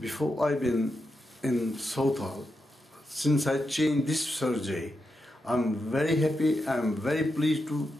Before I've been in Southall, since I changed this surgery, I'm very happy. I'm very pleased to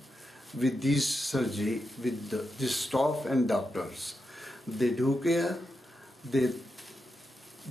with this surgery with the, this staff and doctors. They do care. They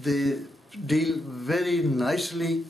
they deal very nicely.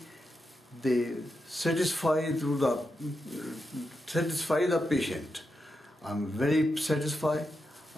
They satisfy through the satisfy the patient. I'm very satisfied.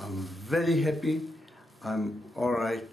I'm very happy. I'm all right.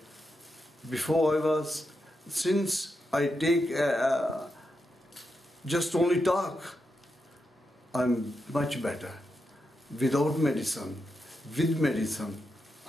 Before I was, since I take uh, uh, just only talk, I'm much better. Without medicine, with medicine,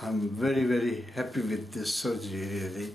I'm very, very happy with this surgery, really.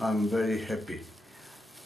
I'm very happy.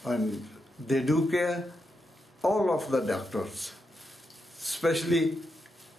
And they do care, all of the doctors, especially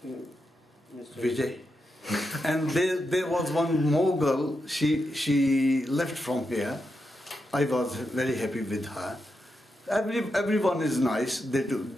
Mr. Vijay. and there, there was one more girl, she, she left from here. I was very happy with her. Every, everyone is nice, they, do,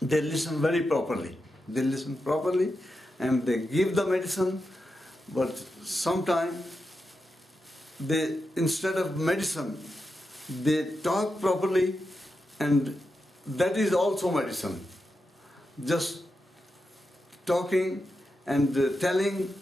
they listen very properly. They listen properly and they give the medicine, but sometimes they, instead of medicine, they talk properly and that is also medicine. Just talking and uh, telling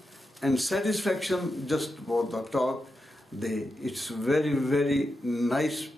and satisfaction just about the talk they it's very very nice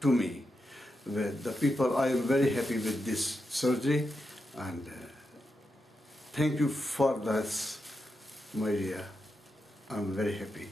to me. With the people i am very happy with this surgery and uh, thank you for this my dear. I'm very happy